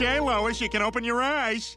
Okay, Lois, you can open your eyes.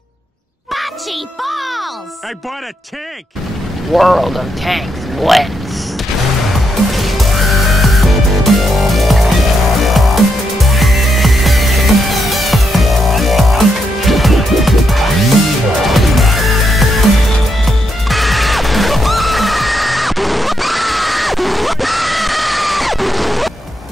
Bocce balls! I bought a tank. World of Tanks Blitz.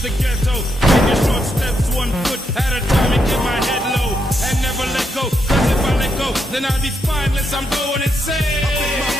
But the ghetto. Taking short steps, one foot at a time, and get my head low and never let go. Cause if I let go, then I'll be spineless. I'm going insane.